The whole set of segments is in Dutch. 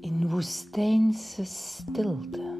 In woestijnse stilte.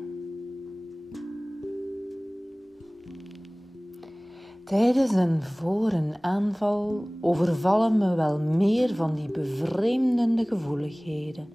Tijdens een voor- en aanval overvallen me wel meer van die bevreemdende gevoeligheden.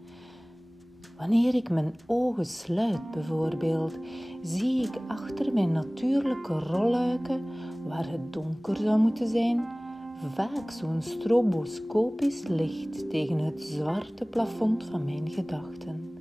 Wanneer ik mijn ogen sluit, bijvoorbeeld, zie ik achter mijn natuurlijke rolluiken, waar het donker zou moeten zijn, vaak zo'n stroboscopisch licht tegen het zwarte plafond van mijn gedachten.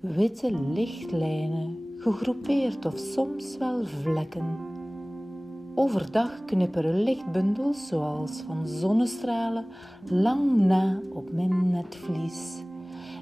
Witte lichtlijnen, gegroepeerd of soms wel vlekken. Overdag knipperen lichtbundels zoals van zonnestralen lang na op mijn netvlies.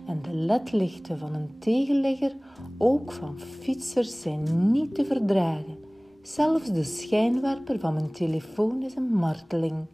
En de ledlichten van een tegenligger, ook van fietsers, zijn niet te verdragen Zelfs de schijnwerper van mijn telefoon is een marteling.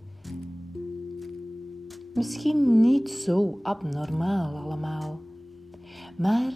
Misschien niet zo abnormaal allemaal, maar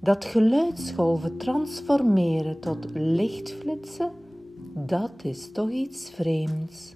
dat geluidsgolven transformeren tot lichtflitsen, dat is toch iets vreemds.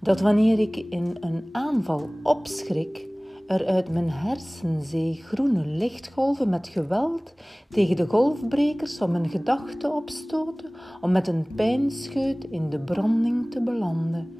Dat wanneer ik in een aanval opschrik, er uit mijn hersenzee groene lichtgolven met geweld tegen de golfbrekers van mijn gedachten opstoten om met een pijnscheut in de branding te belanden.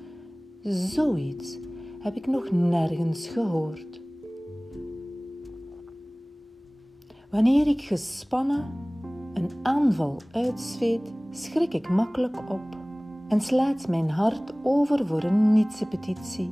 Zoiets heb ik nog nergens gehoord. Wanneer ik gespannen een aanval uitzweet, schrik ik makkelijk op en slaat mijn hart over voor een nietse petitie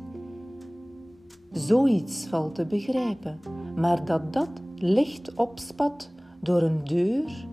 Zoiets valt te begrijpen, maar dat dat licht opspat door een deur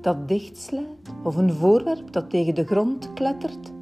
dat dichtslaat of een voorwerp dat tegen de grond klettert,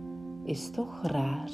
is toch raar.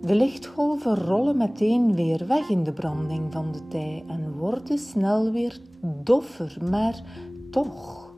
De lichtgolven rollen meteen weer weg in de branding van de tij en worden snel weer doffer, maar toch.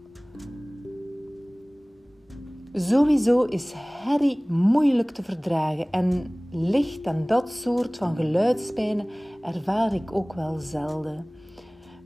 Sowieso is herrie moeilijk te verdragen en licht en dat soort van geluidspijnen ervaar ik ook wel zelden.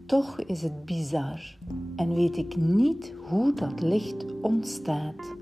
Toch is het bizar en weet ik niet hoe dat licht ontstaat.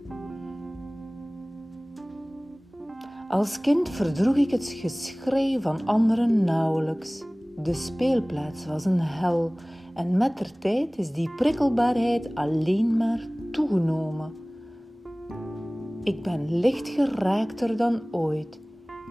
Als kind verdroeg ik het geschreeuw van anderen nauwelijks. De speelplaats was een hel en met der tijd is die prikkelbaarheid alleen maar toegenomen. Ik ben lichtgeraakter dan ooit,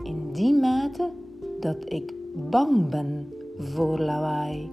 in die mate dat ik bang ben voor lawaai.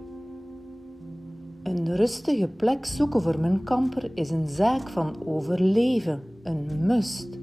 Een rustige plek zoeken voor mijn kamper is een zaak van overleven, een must.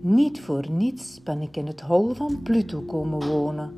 Niet voor niets ben ik in het hol van Pluto komen wonen.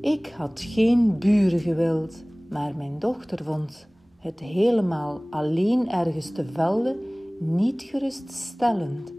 Ik had geen buren gewild, maar mijn dochter vond het helemaal alleen ergens te velden niet geruststellend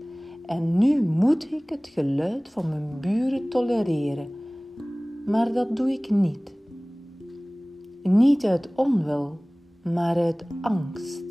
en nu moet ik het geluid van mijn buren tolereren. Maar dat doe ik niet. Niet uit onwil, maar uit angst.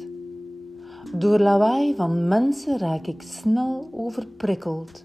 Door lawaai van mensen raak ik snel overprikkeld.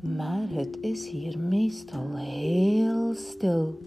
Maar het is hier meestal heel stil.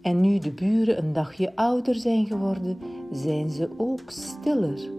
En nu de buren een dagje ouder zijn geworden, zijn ze ook stiller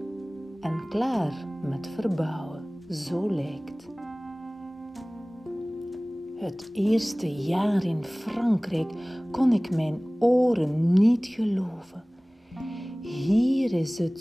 en klaar met verbouwen. Zo lijkt. Het eerste jaar in Frankrijk kon ik mijn oren niet geloven. Hier is het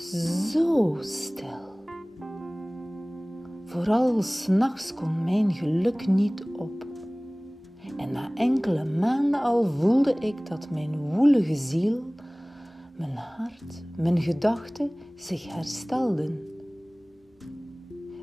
zo stil. Vooral s'nachts kon mijn geluk niet op. En na enkele maanden al voelde ik dat mijn woelige ziel, mijn hart, mijn gedachten zich herstelden.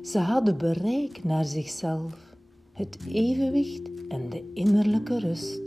Ze hadden bereik naar zichzelf, het evenwicht en de innerlijke rust.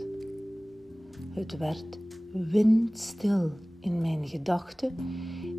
Het werd windstil in mijn gedachten,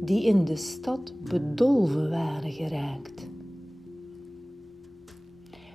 die in de stad bedolven waren geraakt.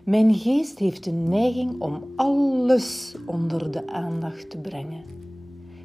Mijn geest heeft de neiging om alles onder de aandacht te brengen.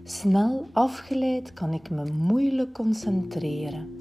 Snel afgeleid kan ik me moeilijk concentreren.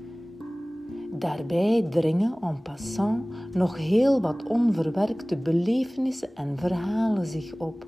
Daarbij dringen en passant nog heel wat onverwerkte belevenissen en verhalen zich op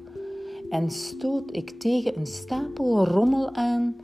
en stoot ik tegen een stapel rommel aan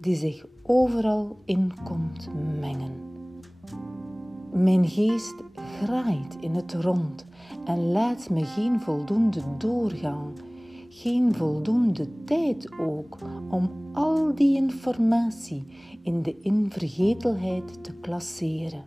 die zich overal in komt mengen. Mijn geest graait in het rond en laat me geen voldoende doorgang, geen voldoende tijd ook om al die informatie in de invergetelheid te klasseren.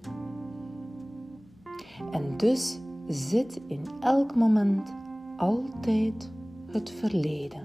En dus zit in elk moment altijd het verleden.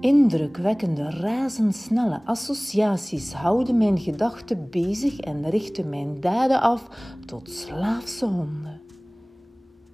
Indrukwekkende, razendsnelle associaties houden mijn gedachten bezig en richten mijn daden af tot slaafse honden.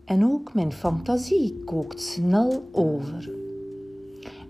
En ook mijn fantasie kookt snel over.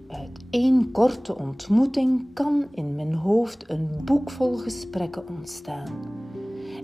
Uit één korte ontmoeting kan in mijn hoofd een boek vol gesprekken ontstaan.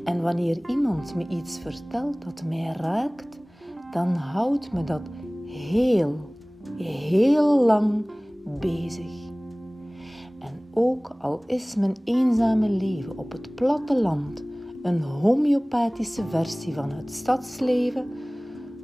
En wanneer iemand me iets vertelt dat mij raakt, dan houdt me dat heel, heel lang bezig. En ook al is mijn eenzame leven op het platteland een homeopathische versie van het stadsleven,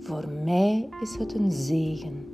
voor mij is het een zegen.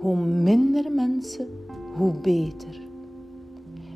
Hoe minder mensen, hoe beter.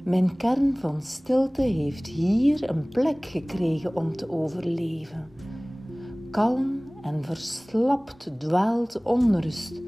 Mijn kern van stilte heeft hier een plek gekregen om te overleven. Kalm en verslapt dwaalt onrust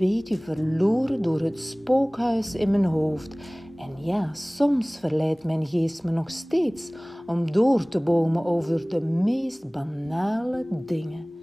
beetje verloren door het spookhuis in mijn hoofd. En ja, soms verleidt mijn geest me nog steeds om door te bomen over de meest banale dingen.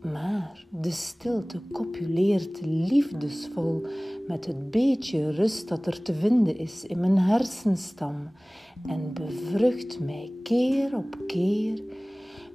Maar de stilte copuleert liefdesvol met het beetje rust dat er te vinden is in mijn hersenstam en bevrucht mij keer op keer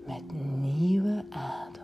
met nieuwe adem.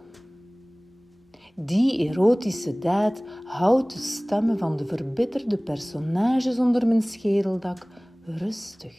Die erotische daad houdt de stemmen van de verbitterde personages onder mijn schedeldak rustig.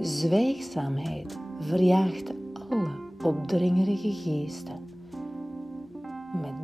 Zwijgzaamheid verjaagt alle opdringerige geesten.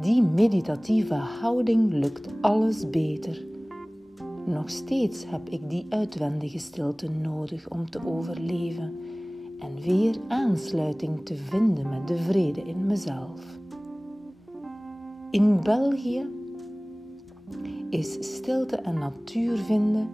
Die meditatieve houding lukt alles beter. Nog steeds heb ik die uitwendige stilte nodig om te overleven en weer aansluiting te vinden met de vrede in mezelf. In België is stilte en natuur vinden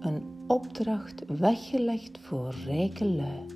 een opdracht weggelegd voor rijke lui.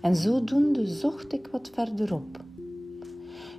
En zodoende zocht ik wat verderop.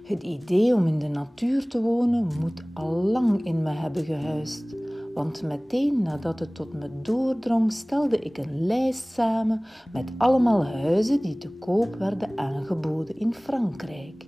Het idee om in de natuur te wonen moet al lang in me hebben gehuisd, want meteen nadat het tot me doordrong, stelde ik een lijst samen met allemaal huizen die te koop werden aangeboden in Frankrijk.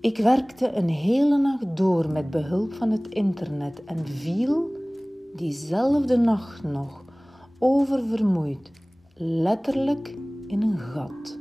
Ik werkte een hele nacht door met behulp van het internet en viel diezelfde nacht nog, oververmoeid, letterlijk in een gat.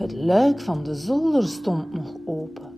Het luik van de zolder stond nog open.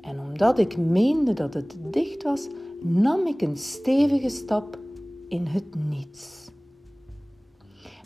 En omdat ik meende dat het dicht was, nam ik een stevige stap in het niets.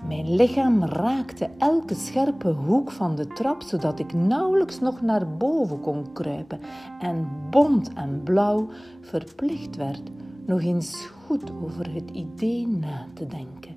Mijn lichaam raakte elke scherpe hoek van de trap, zodat ik nauwelijks nog naar boven kon kruipen en bont en blauw verplicht werd nog eens goed over het idee na te denken.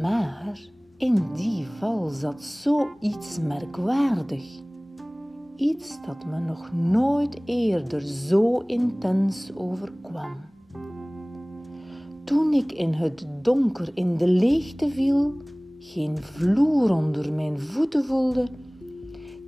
Maar in die val zat zoiets merkwaardig. Iets dat me nog nooit eerder zo intens overkwam. Toen ik in het donker in de leegte viel, geen vloer onder mijn voeten voelde,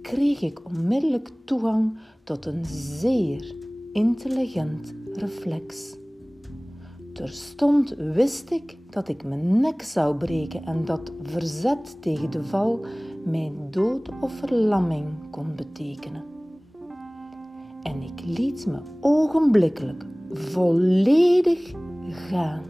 kreeg ik onmiddellijk toegang tot een zeer intelligent reflex. Terstond wist ik dat ik mijn nek zou breken en dat verzet tegen de val mijn dood of verlamming kon betekenen. En ik liet me ogenblikkelijk volledig gaan.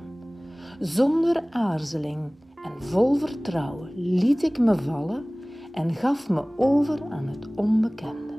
Zonder aarzeling en vol vertrouwen liet ik me vallen en gaf me over aan het onbekende.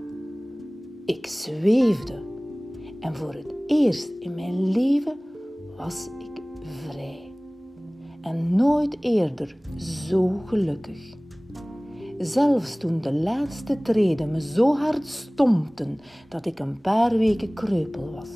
Ik zweefde en voor het eerst in mijn leven was ik vrij. En nooit eerder zo gelukkig. Zelfs toen de laatste treden me zo hard stompten dat ik een paar weken kreupel was.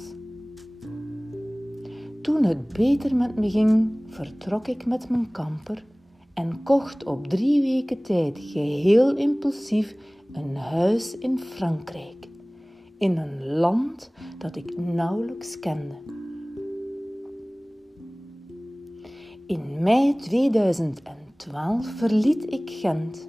Toen het beter met me ging, vertrok ik met mijn kamper en kocht op drie weken tijd geheel impulsief een huis in Frankrijk, in een land dat ik nauwelijks kende. In mei 2012 verliet ik Gent,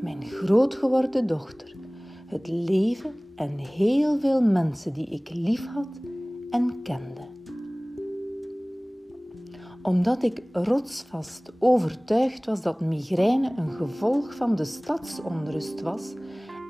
mijn groot geworden dochter, het leven en heel veel mensen die ik lief had en kende. Omdat ik rotsvast overtuigd was dat migraine een gevolg van de stadsonrust was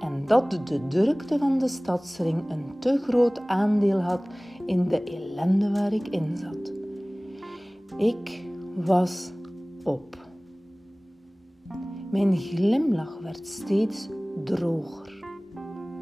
en dat de drukte van de stadsring een te groot aandeel had in de ellende waar ik in zat. Ik was op. Mijn glimlach werd steeds droger.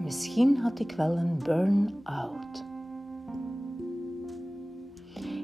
Misschien had ik wel een burn-out.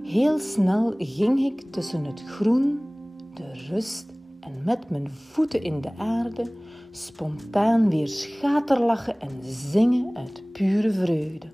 Heel snel ging ik tussen het groen, de rust en met mijn voeten in de aarde spontaan weer schaterlachen en zingen uit pure vreugde.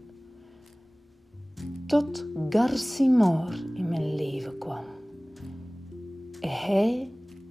Tot Garcimore in mijn leven kwam. Hij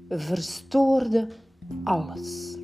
verstoorde alles.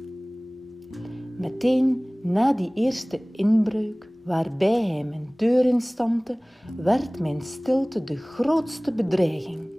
Meteen na die eerste inbreuk, waarbij hij mijn deur instampte, werd mijn stilte de grootste bedreiging.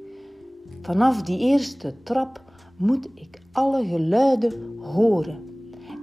Vanaf die eerste trap moet ik alle geluiden horen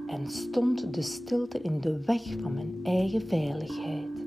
en stond de stilte in de weg van mijn eigen veiligheid.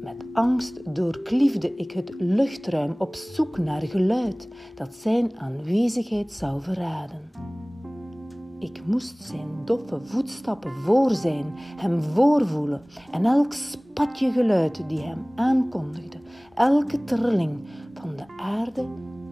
Met angst doorkliefde ik het luchtruim op zoek naar geluid dat zijn aanwezigheid zou verraden. Ik moest zijn doffe voetstappen voor zijn, hem voorvoelen en elk spatje geluid die hem aankondigde, elke trilling van de aarde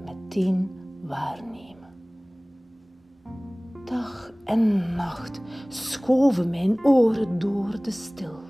meteen waarnemen. Dag en nacht schoven mijn oren door de stilte.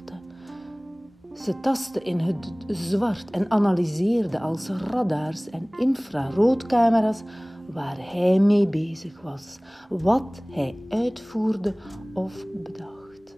Ze tastten in het zwart en analyseerden als radars en infraroodcamera's waar hij mee bezig was, wat hij uitvoerde of bedacht.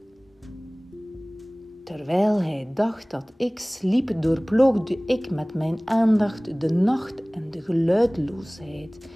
Terwijl hij dacht dat ik sliep, doorploogde ik met mijn aandacht de nacht en de geluidloosheid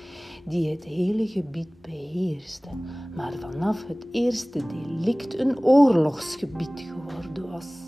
die het hele gebied beheerste, maar vanaf het eerste delict een oorlogsgebied geworden was.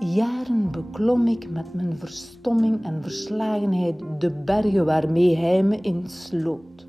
Jaren beklom ik met mijn verstomming en verslagenheid de bergen waarmee hij me insloot.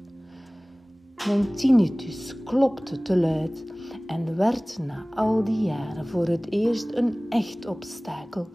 Mijn tinnitus klopte te luid en werd na al die jaren voor het eerst een echt obstakel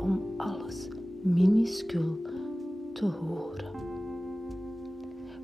om alles minuscuul te horen.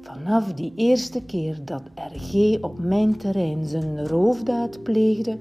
Vanaf die eerste keer dat RG op mijn terrein zijn roofdaad pleegde,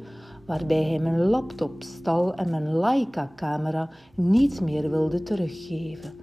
waarbij hij mijn laptop stal en mijn Leica-camera niet meer wilde teruggeven.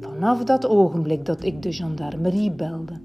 Vanaf dat ogenblik dat ik de gendarmerie belde,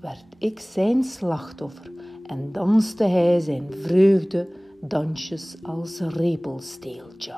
werd ik zijn slachtoffer en danste hij zijn vreugde dansjes als repelsteeltje.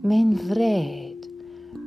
Mijn vrijheid,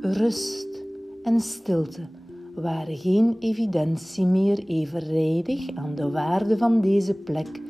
rust en stilte waren geen evidentie meer evenredig aan de waarde van deze plek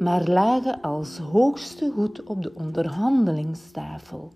maar lagen als hoogste goed op de onderhandelingstafel.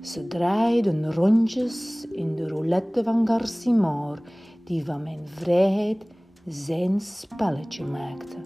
Ze draaiden rondjes in de roulette van Garcimore, die van mijn vrijheid zijn spelletje maakte.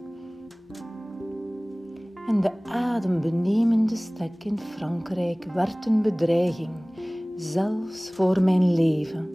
En de adembenemende stek in Frankrijk werd een bedreiging, zelfs voor mijn leven.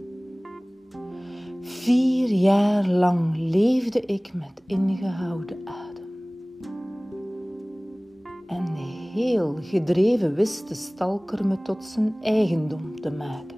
Vier jaar lang leefde ik met ingehouden adem. Heel gedreven wist de stalker me tot zijn eigendom te maken,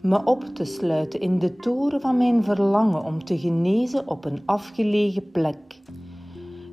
me op te sluiten in de toren van mijn verlangen om te genezen op een afgelegen plek.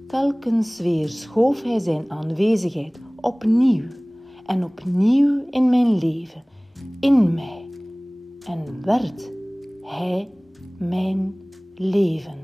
Telkens weer schoof hij zijn aanwezigheid opnieuw en opnieuw in mijn leven, in mij, en werd hij mijn leven.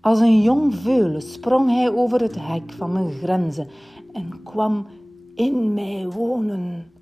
Als een jong veulen sprong hij over het hek van mijn grenzen en kwam in mij wonen.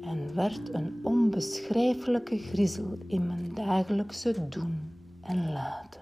En werd een onbeschrijfelijke griezel in mijn dagelijkse doen en laten.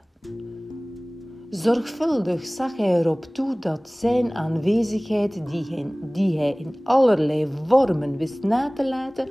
Zorgvuldig zag hij erop toe dat zijn aanwezigheid, die hij, die hij in allerlei vormen wist na te laten,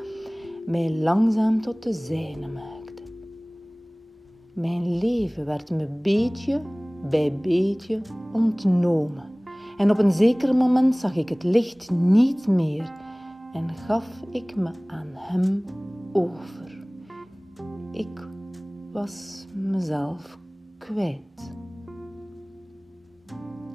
mij langzaam tot de zijne maakte. Mijn leven werd me beetje bij beetje ontnomen. En op een zeker moment zag ik het licht niet meer en gaf ik me aan hem over. Ik was mezelf kwijt.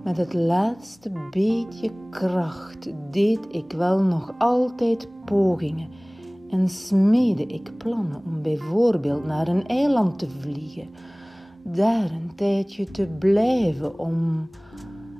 Met het laatste beetje kracht deed ik wel nog altijd pogingen en smeedde ik plannen om bijvoorbeeld naar een eiland te vliegen, daar een tijdje te blijven om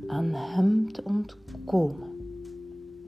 aan hem te ontkomen.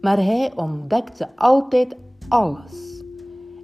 Maar hij ontdekte altijd alles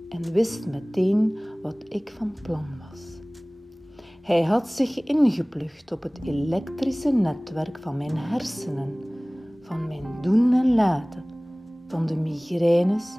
en wist meteen wat ik van plan was. Hij had zich ingeplucht op het elektrische netwerk van mijn hersenen, van mijn doen en laten, van de migraines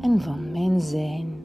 en van mijn zijn.